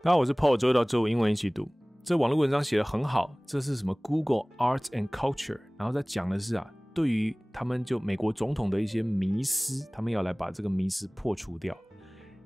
大家好，我是 Paul，周一到周五英文一起读。这网络文章写的很好，这是什么 Google Arts and Culture，然后再讲的是啊，对于他们就美国总统的一些迷思，他们要来把这个迷思破除掉。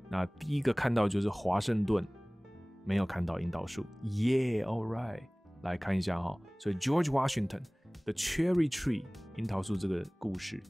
那第一个看到就是华盛顿没有看到樱桃树，Yeah，all right，来看一下哈。所以 George Washington，the Cherry Tree 樱桃树这个故事，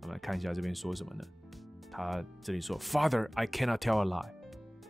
我们来看一下这边说什么呢？他这里说，Father，I cannot tell a lie。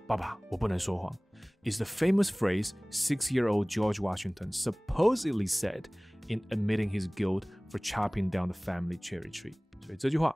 爸爸，我不能说谎。Is the famous phrase six-year-old George Washington supposedly said in admitting his guilt for chopping down the family cherry tree。所以这句话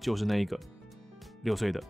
就是那一个六岁的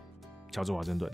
乔治华盛顿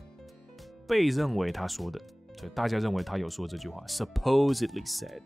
被认为他说的，所以大家认为他有说这句话，supposedly said，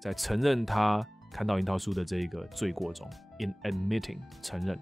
在承认他看到樱桃树的这一个罪过中，in admitting 承认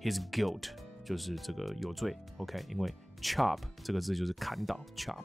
his guilt 就是这个有罪，OK，因为 chop 这个字就是 砍倒，chop，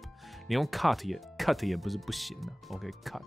你用 cut 也 cut 也不是不行的，OK，cut。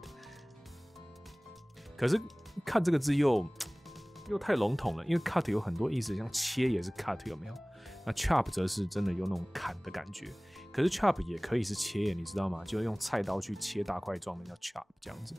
可是 cut 这个字又又太笼统了，因为 cut 有很多意思，像切也是 cut 有没有？那 chop 则是真的有那种砍的感觉。可是 chop 也可以是切，你知道吗？就用菜刀去切大块状的叫 chop 这样子。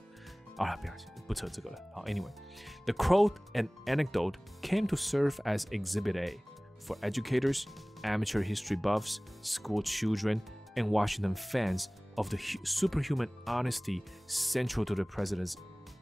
啊，不要不扯这个了。好，Anyway，the quote and anecdote came to serve as Exhibit A for educators amateur history buffs, school children, and Washington fans of the superhuman honesty central to the president's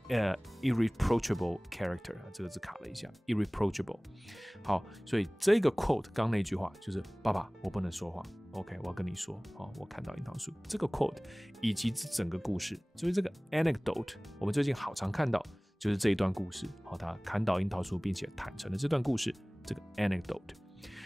uh, irreproachable character 啊，这个字卡了一下，irreproachable。好，所以这个 quote 刚那句话就是爸爸，我不能说谎。OK，我要跟你说，好，我看到樱桃树这个 quote 以及这整个故事，就是这个 anecdote，我们最近好常看到，就是这一段故事。好，他看到樱桃树，并且坦诚了这段故事，这个 anecdote。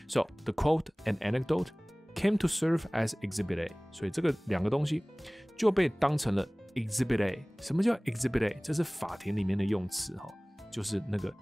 So the quote and anecdote came to serve as Exhibit A，所以这个两个东西就被当成了 Exhibit A。什么叫 Exhibit A？这是法庭里面的用词哈，就是那个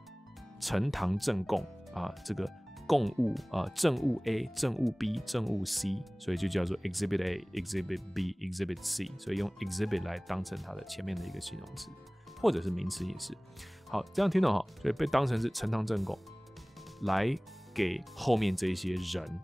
呈堂证供啊，这个供物啊，证物 A、证物 B、证物 C，所以就叫做 Exhibit A、Exhibit B、Exhibit C。所以用 Exhibit 来当成它的前面的一个形容词，或者是名词也是。好，这样听懂哈？所以被当成是呈堂证供来。给后面这些人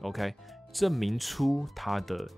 ，OK，证明出他的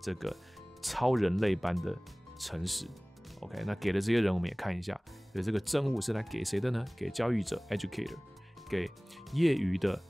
这个超人类般的诚实，OK，那给了这些人，我们也看一下，所以这个证物是来给谁的呢？给教育者 （educator），给业余的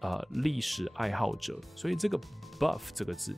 呃历史爱好者。所以这个 buff 这个字，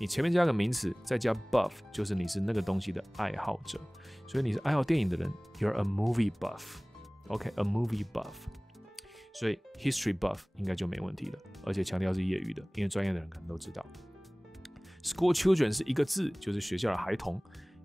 你前面加个名词，再加 buff，就是你是那个东西的爱好者。所以你是爱好电影的人，You're a movie buff，OK，a movie buff。所以 history buff 应该就没问题了，而且强调是业余的，因为专业的人可能都知道。School children 是一个字，就是学校的孩童，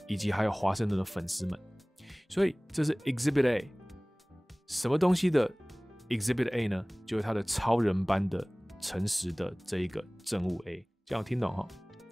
以及还有华盛顿的粉丝们。所以这是 exhibit A，什么东西的 exhibit A 呢？就是他的超人般的诚实的这一个证物 A，这样听懂哈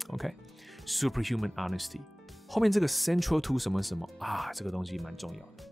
？OK，superhuman honesty 后面这个 central to 什么什么啊，这个东西蛮重要的。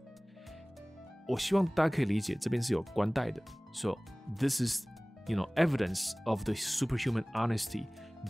我希望大家可以理解，这边是有关带的。So this is, you know, evidence of the superhuman honesty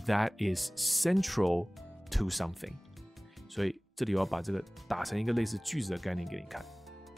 that is central to something。所以这里我要把这个打成一个类似句子的概念给你看。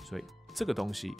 所以这个东西，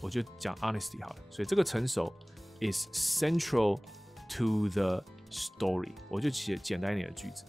我就讲 honesty 好了。所以这个成熟 is central to the story。我就写简单一点的句子。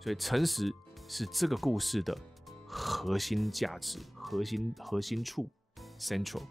所以诚实是这个故事的核心价值。核心核心处，central。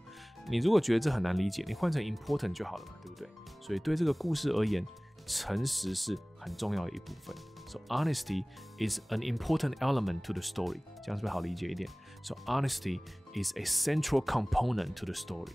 你如果觉得这很难理解，你换成 important 就好了嘛，对不对？所以对这个故事而言，诚实是很重要的一部分。So honesty is an important element to the story。这样是不是好理解一点？So honesty is a central component to the story.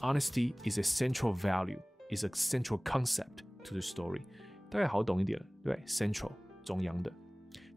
Honesty is a central value, is a central concept to the story。大概好懂一点了，对，central 中央的。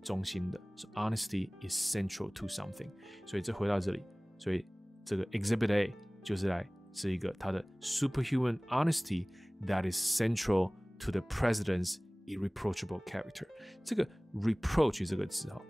中心的，so honesty is central to something。所以这回到这里，所以这个 Exhibit A 就是来是一个它的 superhuman honesty that is central to the president's irreproachable character。这个 reproach 这个字哈，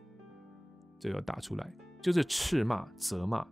这个要打出来就是斥骂、责骂。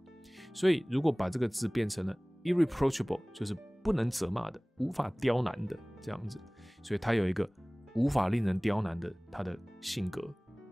所以如果把这个字变成了 irreproachable，就是不能责骂的、无法刁难的这样子。所以它有一个无法令人刁难的他的性格。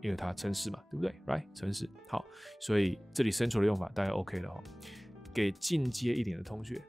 因为它诚实嘛，对不对？Right，诚实。好，所以这里 central 的用法大概 OK 了哈。给进阶一点的同学，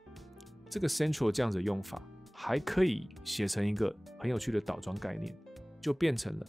这个 central 这样子的用法还可以写成一个很有趣的倒装概念，就变成了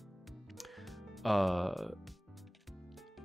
呃，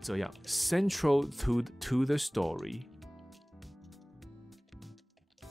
这样，central to to the story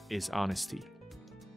is honesty。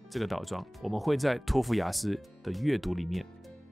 这个倒装，我们会在托福雅思的阅读里面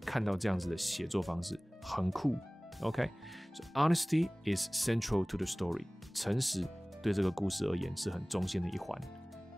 看到这样子的写作方式，很酷。OK，so honesty is central to the story。诚实对这个故事而言是很中心的一环。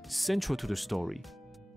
Central to the story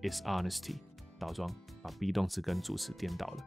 is honesty。倒装，把 be 动词跟主词颠倒了，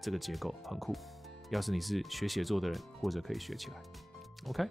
这个结构很酷。要是你是学写作的人，或者可以学起来。OK，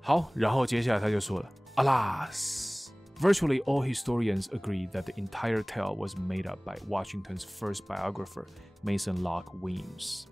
好，然后接下来他就说了，Alas, virtually all historians agree that the entire tale was made up by Washington's first biographer Mason Locke Weems。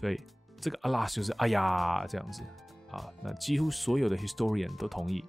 对， 这个 Alas 就是哎呀这样子啊，那几乎所有的 historian 都同意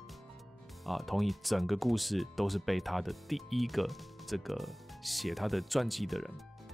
啊，同意整个故事都是被他的第一个这个写他的传记的人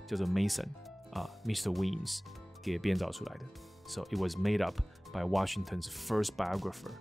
叫做 Mason 啊，Mr. Weems。给编造出来的。So it was made up by Washington's first biographer,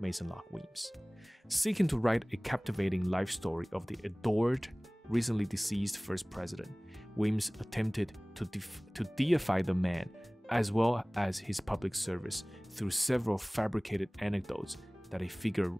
Mason Locke Weems. Seeking to write a captivating life story of the adored, recently deceased first president, Weems attempted to, to deify the man as well as his public service through several fabricated anecdotes that a figure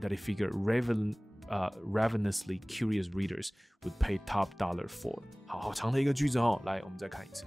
that a figure raven, uh, ravenously curious readers would pay top dollar for. 好好长的一个句子哦，来，我们再看一次。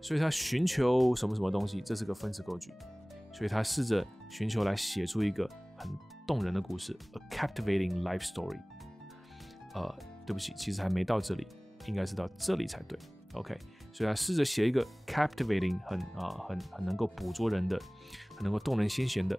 所以他寻求什么什么东西，这是个分词构句。所以他试着寻求来写出一个很动人的故事，a captivating life story。呃，对不起，其实还没到这里，应该是到这里才对。OK， 所以他试着写一个 captivating，很啊，很很能够捕捉人的，很能够动人心弦的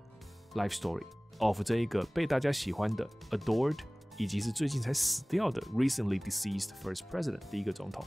life story of 这一个被大家喜欢的 adored，以及是最近才死掉的 recently deceased first president 第一个总统。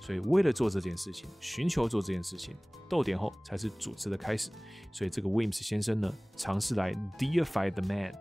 所以为了做这件事情，寻求做这件事情，逗点后才是主词的开始。所以这个 Williams 先生呢，尝试来 deify the man。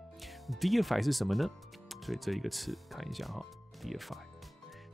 deify 是什么呢？所以这一个词看一下哈，deify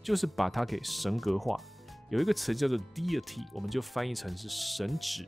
就是把它给神格化。有一个词叫做 deity，我们就翻译成是神旨。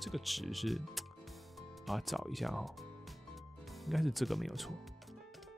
这个旨是，啊，找一下哈，应该是这个没有错。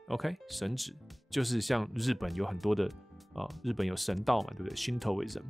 OK，神旨就是像日本有很多的。啊，日本有神道嘛，对不对？Shintoism，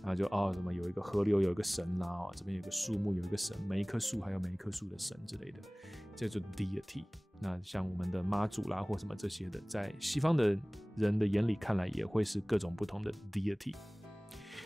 然后就哦，什么有一个河流，有一个神啦，哦，这边有个树木，有一个神，每一棵树还有每一棵树的神之类的，叫做 deity。那像我们的妈祖啦，或什么这些的，在西方的人的眼里看来，也会是各种不同的 deity。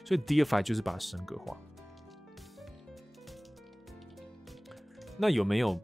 所以 deify 就是把它神格化。那有没有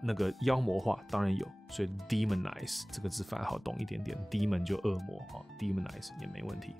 那个妖魔化？当然有。所以 demonize 这个字反而好懂一点点，demon 就恶魔哈，demonize 也没问题。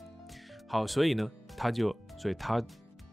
好，所以呢，他就，所以他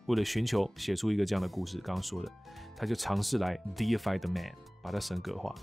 为了寻求写出一个这样的故事，刚刚说的，他就尝试来 deify the man，把他神格化，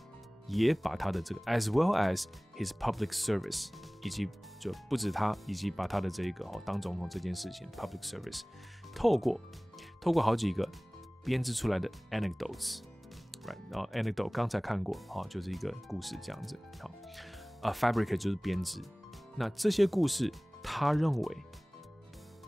也把他的这个 as well as his public service，以及就不止他，以及把他的这一个哦当总统这件事情 public service，透过透过好几个编织出来的 anecdotes，right？。然后 anecdote 刚才看过，哈，就是一个故事这样子，好，啊，fabricate 就是编织，那这些故事，他认为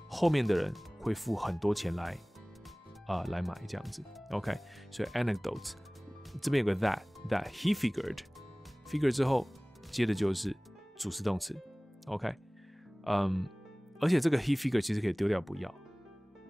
后面的人会付很多钱来，啊，来买这样子，OK，所以 anecdotes 这边有个 that that he figured，figure 之后接的就是主词动词，OK，嗯，而且这个 he figure 其实可以丢掉不要，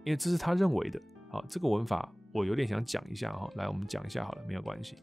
因为这是他认为的，好，这个文法。我有点想讲一下哈，来，我们讲一下好了，没有关系。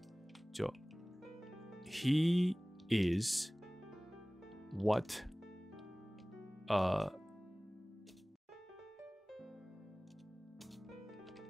就 He is what 呃，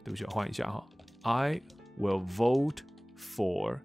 对不起，换一下哈。I will vote for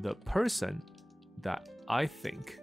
the person that I think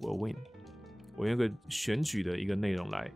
will win。我用个选举的一个内容来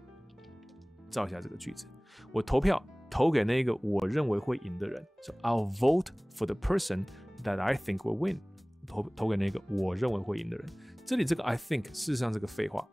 造一下这个句子。我投票。投给那个我认为会赢的人。So I'll vote for the person that I think will win。投投给那个我认为会赢的人。这里这个 I think 事实上是个废话。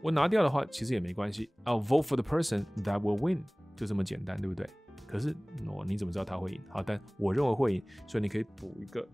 我拿掉的话其实也没关系。I'll vote for the person that will win，就这么简单，对不对？可是我你怎么知道他会赢？好，但我认为会赢，所以你可以补一个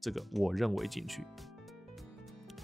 这个我认为进去。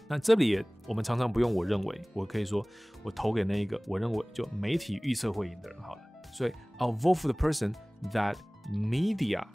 那这里也我们常常不用我认为，我可以说我投给那一个我认为就媒体预测会赢的人好了。所以 I'll vote for the person that media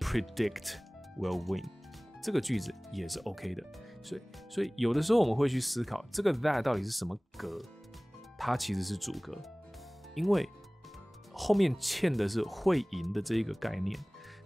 predict will win，这个句子也是 OK 的。所以，所以有的时候我们会去思考这个 that 到底是什么格，它其实是主格，因为后面欠的是会赢的这一个概念。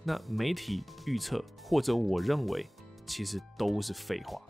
那媒体预测或者我认为，其实都是废话。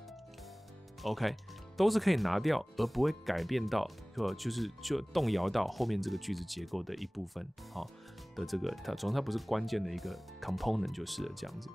OK，都是可以拿掉，而不会改变到，就就是就动摇到后面这个句子结构的一部分，好，的这个它，总之它不是关键的一个 component 就是了这样子。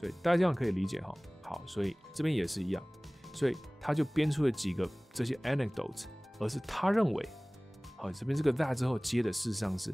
所以大家这样可以理解哈。好，所以这边也是一样，所以他就编出了几个这些 anecdotes，而是他认为，好，这边这个 that 之后接的事实上是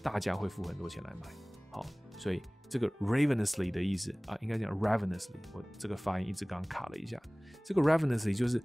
大家会付很多钱来买。好，所以这个 ravenously 的意思啊，应该讲 ravenously，我这个发音一直刚卡了一下。这个 ravenously 就是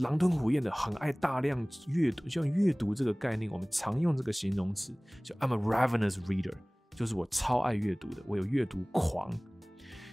狼吞虎咽的，很爱大量阅读，像阅读这个概念，我们常用这个形容词，就 I'm a ravenous reader，就是我超爱阅读的，我有阅读狂。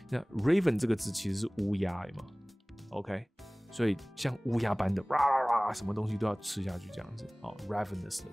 那 raven 这个字其实是乌鸦嘛，OK，所以像乌鸦般的哇哇哇，什么东西都要吃下去这样子哦，ravenously，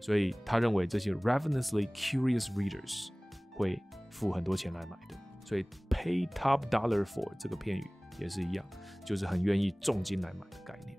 所以他认为这些 ravenously curious readers 会付很多钱来买的，所以 pay top dollar for 这个片语也是一样，就是很愿意重金来买的概念，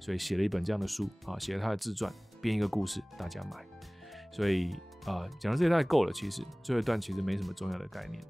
所以写了一本这样的书啊，写了他的自传，编一个故事，大家买，所以啊，讲到这里大概够了，其实最后一段其实没什么重要的概念。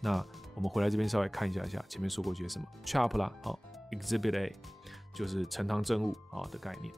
那我们回来这边稍微看一下一下，前面说过些什么？Chap 啦，好，Exhibit A 就是呈堂证物啊的概念。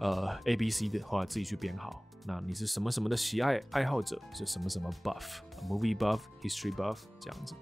呃，A、B、C 的话自己去编好。那你是什么什么的喜爱爱好者？是什么什么 buff，movie buff，history buff 这样子。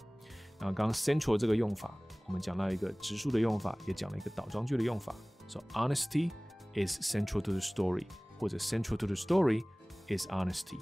那刚刚 central 这个用法，我们讲到一个直述的用法，也讲了一个倒装句的用法。So honesty is central to the story，或者 central to the story is honesty。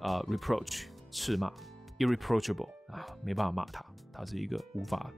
啊，reproach 斥骂。irreproachable 啊，没办法骂他，他是一个无法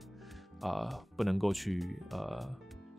啊，不能够去呃，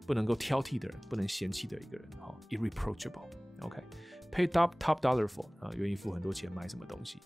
不能够挑剔的人，不能嫌弃的一个人哈，irreproachable，OK，pay top top dollar for 啊，愿意付很多钱买什么东西，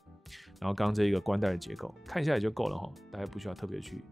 然后刚刚这一个关带的结构看一下也就够了哈，大家不需要特别去，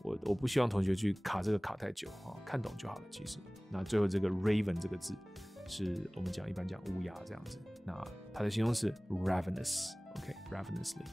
我我不希望同学去卡这个卡太久哈，看懂就好了。其实那最后这个 raven 这个字是我们讲一般讲乌鸦这样子，那它的形容词 ravenous，OK，ravenously。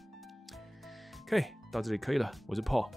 OK，到这里可以了。我是 Paul，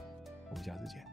我们下次见。